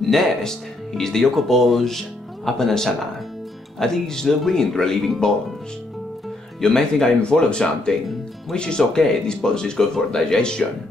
Next is the yoga pose Apanasana. That is the wind relieving pose. You may think I'm full of something, which is okay, this pose is good for digestion.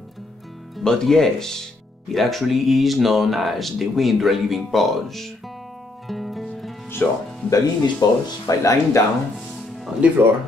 But yes, it actually is known as the wind relieving pose. So, begin this pose by lying down on the floor.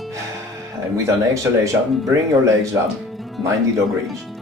And with an exhalation, bring your legs up 90 degrees.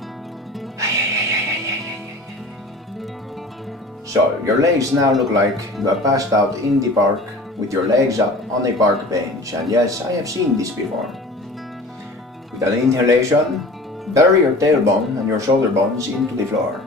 So, your legs now look like you have passed out in the park with your legs up on a park bench. And yes, I have seen this before. With an inhalation, bury your tailbone and your shoulder bones into the floor.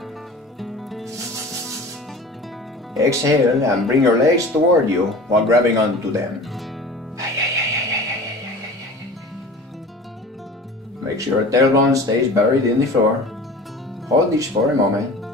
Exhale and bring your legs toward you while grabbing onto them. Make sure your tailbone stays buried in the floor. Hold this for a moment.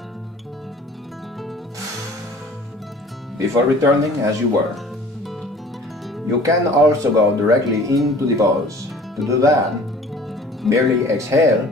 Before returning as you were. You can also go directly into the pose. To do that, merely exhale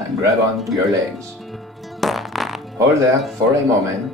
and grab onto your legs. Hold that for a moment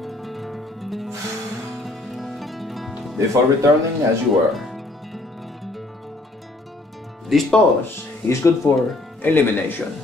before returning as you were. This pose is good for elimination,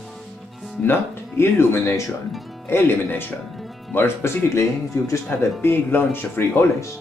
not illumination, elimination. More specifically, if you just had a big lunch of frijoles,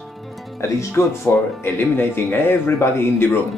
that is good for eliminating everybody in the room.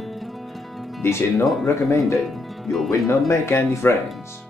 This is not recommended. You will not make any friends.